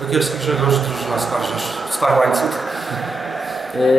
Wykielski Grzegorz, drużyna Sparzysz. Spar łańcuch.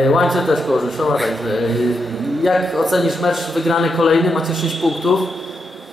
E, Łańcuch też koło Rzeszowa, także e, jak ocenisz mecz wygrany kolejny? Macie 6 punktów,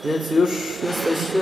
więc już jesteście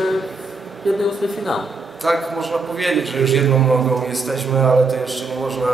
w jednej ósmej finału. Tak można powiedzieć, że już jedną nogą jesteśmy, ale to jeszcze nie można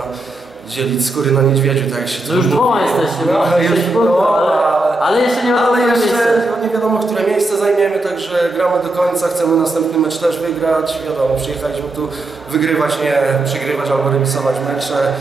dzielić skóry na niedźwiedziu, tak się No to już dwoma jesteście, No, ale już, no, ale, ale jeszcze nie wiadomo, ale jeszcze miejsce. nie wiadomo, które zajmiemy, także gramy do końca, chcemy następny mecz też wygrać. Wiadomo, przyjechaliśmy tu wygrywać, nie przegrywać albo remisować mecze.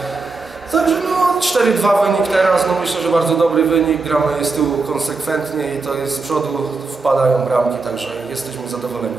Także no 4-2 wynik teraz, no myślę, że bardzo dobry wynik, gramy jest tu konsekwentnie i to jest z przodu, wpadają bramki, także jesteśmy zadowoleni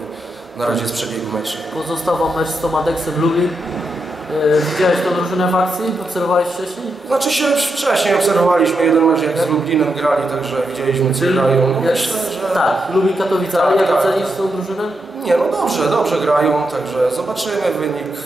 na razie z przebiegu meczu. Pozostał wam mecz z Tomadeksem Lublin. E, Widziałeś tą drużynę w akcji? Obserwowałeś wcześniej? Znaczy się wcześniej obserwowaliśmy jeden mecz jak z Lublinem grali, także widzieliśmy co grają. No, myślę, że... Tak, Lublin Katowice, ale Tak, jak tak. ocenisz tą drużynę? Nie no dobrze, dobrze grają, także zobaczymy wynik.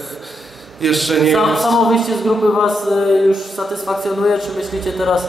Jeszcze nie Sam, jest. samo wyjście z grupy Was e, już satysfakcjonuje, czy myślicie teraz,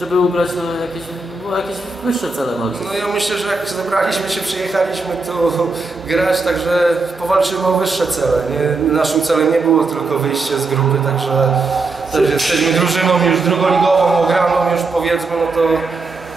żeby ugrać no, jakieś, no, jakieś wyższe cele walki? No ja myślę, że jak zebraliśmy się, przyjechaliśmy tu grać, także powalczymy o wyższe cele. Nie, naszym celem nie było tylko wyjście z grupy, także też jesteśmy drużyną już drugoligową, ograną już powiedzmy, no to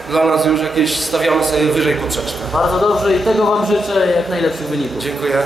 dla nas już jakieś stawiamy sobie wyżej poprzeczkę. Bardzo dobrze i tego Wam życzę jak najlepszych wyników. Dziękuję.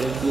Dzięki.